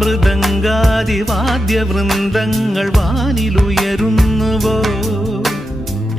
മൃദംഗാദിവാദ്യവൃന്ദങ്ങൾ വാനിലുയരുന്നുവോ?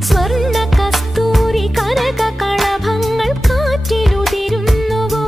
സ്വർണ കസ്തൂരി കനക കളഭങ്ങൾ കാറ്റിലുതിരുന്നുവോ?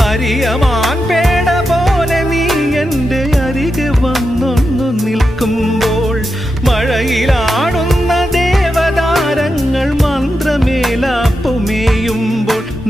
ഹരിയമാൻ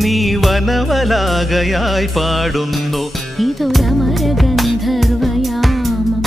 നീ വനവലാകയായി പാടുന്നു. ഇതൊരമരഗന്ധർവയാമം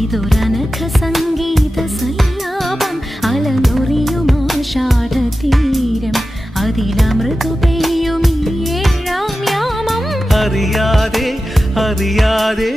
ഇതൊരനഖ സംഗീത സല്ലാപം അലനൊറിയുമാഷാഢതീരം അതിലമൃതു പെയ്യും ഈ ഏഴാം യാമം. അറിയാതെ അറിയാതെ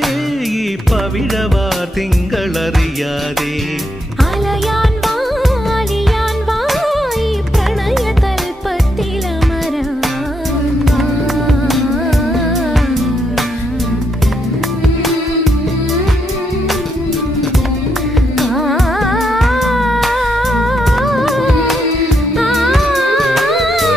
ഈ പവിഴവാർ തിങ്കളറിയാതെ